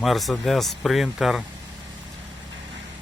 Mercedes Sprinter.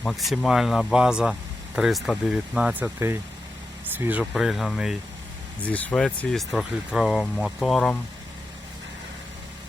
Максимальна база 319 свіжопригнаний зі Швеції з 3-літровим мотором.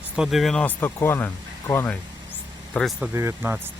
190 коней, коней 319.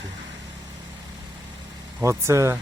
Оце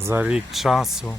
за рік часу.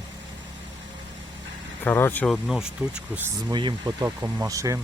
Коротше, одну штучку з моїм потоком машин.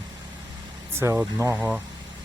Це одного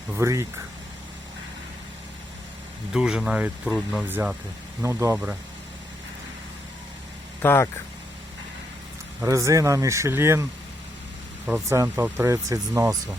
в рік. Дуже навіть трудно взяти. Ну добре. Так. Резина Michelin процентів 30 зносу.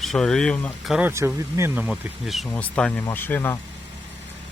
Що рівно. Коротше, в відмінному технічному стані машина.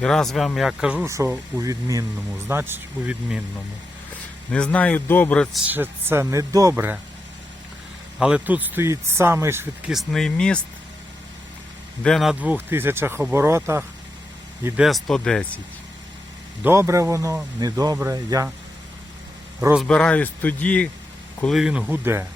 І раз вам я кажу, що у відмінному, значить у відмінному. Не знаю, добре чи це не добре. Але тут стоїть самий швидкісний міст, де на 2000 оборотах йде 110. Добре воно, недобре. Я розбираюсь тоді, коли він гуде.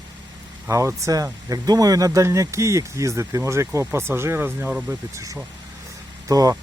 А оце, як думаю, на дальняки, як їздити, може якого пасажира з нього робити чи що, то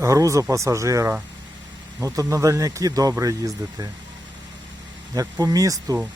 грузопасажира, ну то на дальняки добре їздити. Як по місту,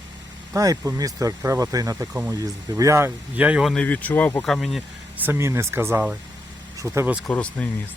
та й по місту, як треба, то й на такому їздити. Бо я, я його не відчував, поки мені самі не сказали, що в тебе скоростний міст.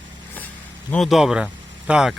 Ну добре, так.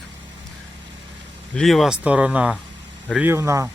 Ліва сторона рівна,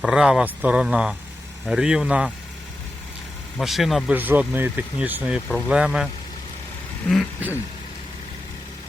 права сторона рівна. Машина без жодної технічної проблеми.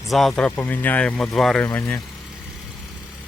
Завтра поміняємо два ремені.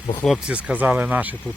Бо хлопці сказали наші тут.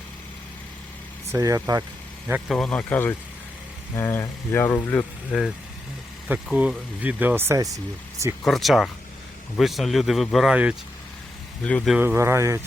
Це я так, як то воно кажуть, е, я роблю е, таку відеосесію в цих корчах. Обично люди вибирають, люди вибирають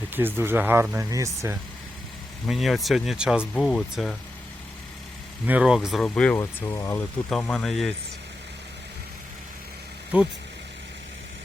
якесь дуже гарне місце. Мені от сьогодні час був, це не рок зробив оцього, але тут у мене є. Тут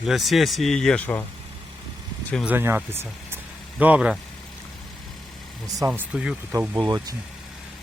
для сесії є що чим зайнятися. Добре. Сам стою тут в болоті.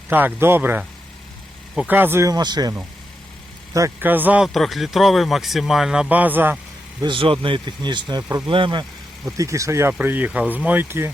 Так, добре. Показую машину. Так казав, трьохлітровий, максимальна база, без жодної технічної проблеми. От тільки що я приїхав з мойки.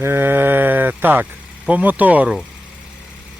Е, так, по мотору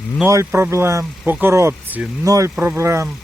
ноль проблем, по коробці ноль проблем,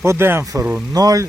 по демпферу ноль.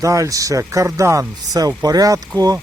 Далі кардан все в порядку.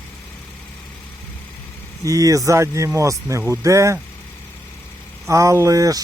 І задній мост не гуде. Але ж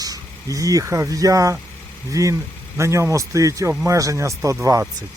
їхав я, він на ньому стоїть обмеження 120.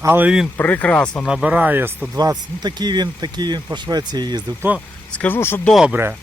Але він прекрасно набирає 120. Ну такий він, такий він по Швеції їздив. То скажу, що добре.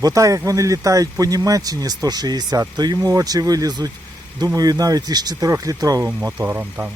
Бо так як вони літають по Німеччині 160, то йому очі вилізуть, думаю, навіть із 4-літровим мотором там.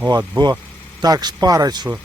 От, бо так шпарить, що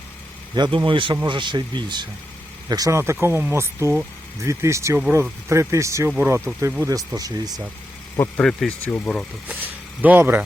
я думаю, що може ще й більше. Якщо на такому мосту 2000 оборотів, 3000 оборотів, то й буде 160 по 3000 оборотів. Добре.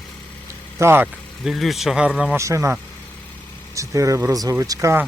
Так, дивлюсь, що гарна машина. 4 брозговичка.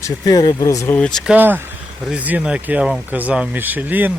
4 брозговичка. Резина, як я вам казав, Michelin.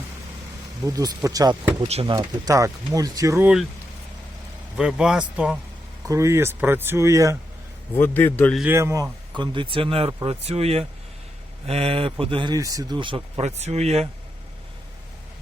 Буду спочатку починати. Так, мультируль, Webasto, круїз працює, води долємо, кондиціонер працює, е, подогрів сідушок працює,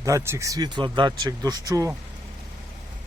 датчик світла, датчик дощу,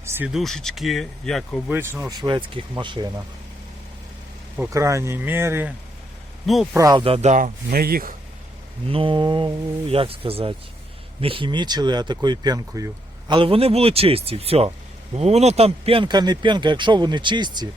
сідушечки, як обично в шведських машинах. По крайній мірі. Ну, правда, да, ми їх, ну, як сказати, не хімічили, а такою пенкою. Але вони були чисті, все. Бо воно там пенка, не пенка, якщо вони чисті,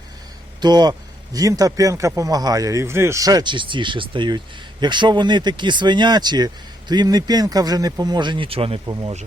то їм та пенка допомагає і вони ще чистіше стають. Якщо вони такі свинячі, то їм не пенка вже не поможе, нічого не поможе.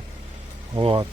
От.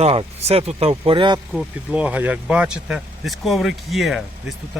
Так, все тут в порядку, підлога, як бачите. Десь коврик є, десь тут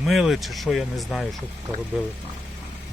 мили чи що, я не знаю, що тут робили.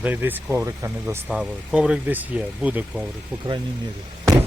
Й десь коврика не доставили. Коврик десь є, буде коврик, по крайній мірі.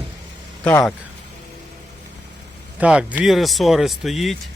Так. Так, дві ресори стоїть.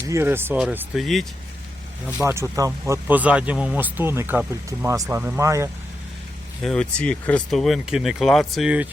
Дві ресори стоїть. Я бачу там от по задньому мосту ні капельки масла немає. І оці хрестовинки не клацають.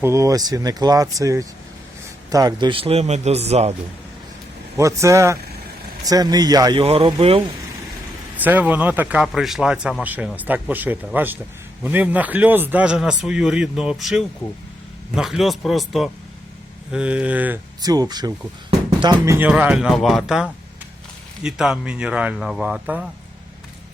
Полуосі не клацають. Так, дійшли ми до ззаду. Оце це не я його робив. Це воно така прийшла ця машина. Так пошита. Бачите? Вони нахльост навіть на свою рідну обшивку. Нахльост просто е, цю обшивку. Там мінеральна вата. І там мінеральна вата.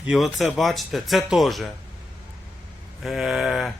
І оце, бачите, це теж. Е,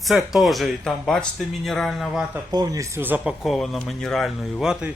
це теж, і там, бачите, мінеральна вата, повністю запакована мінеральною ватою.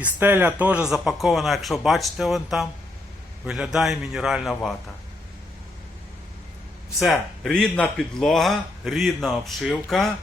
І стеля теж запакована, якщо бачите, вон там, виглядає мінеральна вата. Все, рідна підлога, рідна обшивка.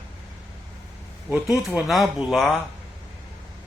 Отут вона була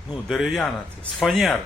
ну, дерев'яна, з фанери.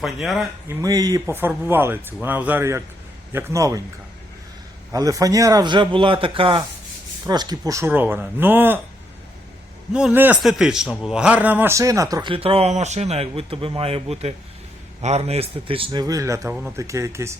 Фанера, і ми її пофарбували цю. Вона зараз як, як новенька. Але фанера вже була така трошки пошурована. Но, ну, не естетично було. Гарна машина, трьохлітрова машина, як будь тобі має бути гарний естетичний вигляд, а воно таке якесь.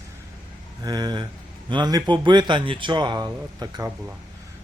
Е, вона не побита, нічого, але от така була.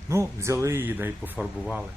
Ну, взяли її да й пофарбували.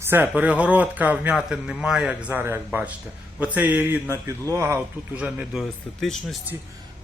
Все, перегородка, вмятин немає, як зараз, як бачите. Оце є рідна підлога, тут уже не до естетичності.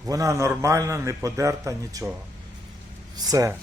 Вона нормальна, не подерта, нічого. Все.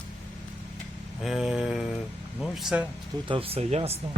Е, ну і все. Тут все ясно.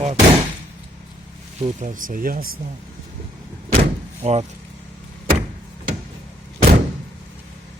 От. Тут все ясно. От.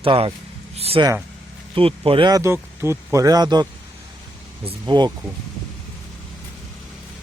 Так, все. Тут порядок, тут порядок збоку.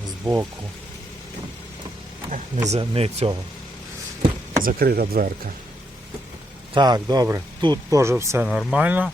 Збоку. Не, за, не цього. Закрита дверка. Так, добре. Тут теж все нормально.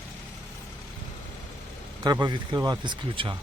Треба відкривати з ключа.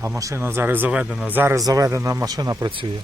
А машина зараз заведена. Зараз заведена машина працює.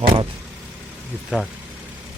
От. І так.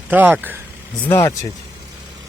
Так, значить,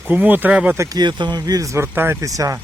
кому треба такий автомобіль, звертайтеся,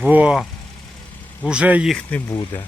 бо вже їх не буде.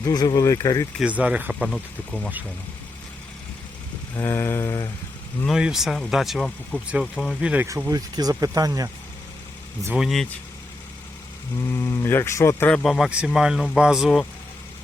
Дуже велика рідкість зараз хапанути таку машину. Е, ну і все. Удачі вам покупці автомобіля. Якщо будуть такі запитання, дзвоніть. Якщо треба максимальну базу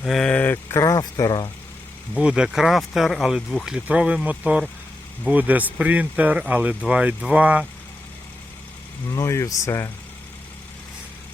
е, крафтера, буде крафтер, але 2-літровий мотор, буде спринтер, але 2,2. Ну і все.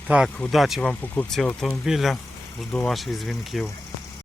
Так, удачі вам покупці автомобіля. Жду ваших дзвінків.